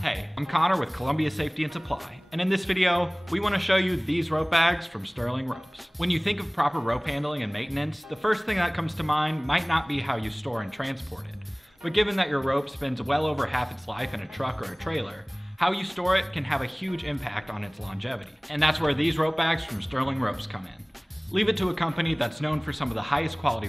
Hey, I'm Connor with Columbia Safety and Supply, and in this video, we want to show you these rope bags from Sterling Ropes. When you think of proper rope handling and maintenance, the first thing that comes to mind might not be how you store and transport it. But given that your rope spends well over half its life in a truck or a trailer, how you store it can have a huge impact on its longevity. And that's where these rope bags from Sterling Ropes come in. Leave it to a company that's known for some of the highest quality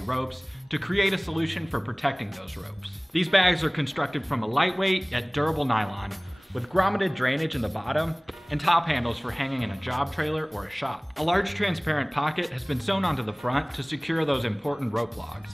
ropes to create a solution for protecting those ropes. These bags are constructed from a lightweight yet durable nylon with grommeted drainage in the bottom and top handles for hanging in a job trailer or a shop. A large transparent pocket has been sewn onto the front to secure those important rope logs.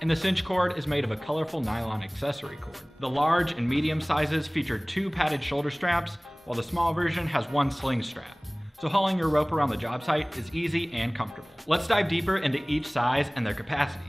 And the cinch cord is made of a colorful nylon accessory cord. The large and medium sizes feature two padded shoulder straps, while the small version has one sling strap so hauling your rope around the job site is easy and comfortable. Let's dive deeper into each size and their capacities.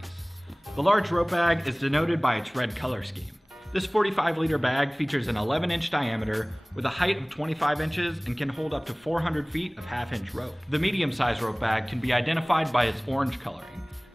The large rope bag is denoted by its red color scheme. This 45 liter bag features an 11 inch diameter with a height of 25 inches and can hold up to 400 feet of half inch rope. The medium sized rope bag can be identified by its orange coloring.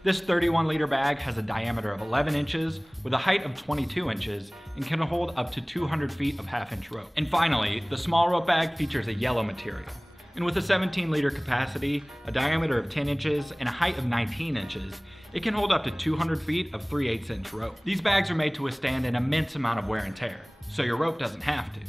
This 31 liter bag has a diameter of 11 inches with a height of 22 inches and can hold up to 200 feet of half inch rope. And finally, the small rope bag features a yellow material. And with a 17 liter capacity, a diameter of 10 inches, and a height of 19 inches, it can hold up to 200 feet of 3 8 inch rope. These bags are made to withstand an immense amount of wear and tear, so your rope doesn't have to.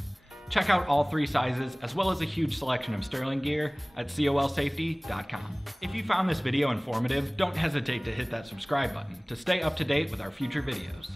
Check out all three sizes, as well as a huge selection of Sterling gear at colsafety.com. If you found this video informative, don't hesitate to hit that subscribe button to stay up to date with our future videos.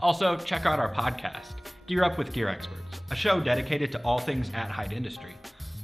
Also, check out our podcast, Gear Up with Gear Experts, a show dedicated to all things at height industry.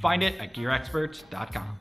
Find it at gearexperts.com.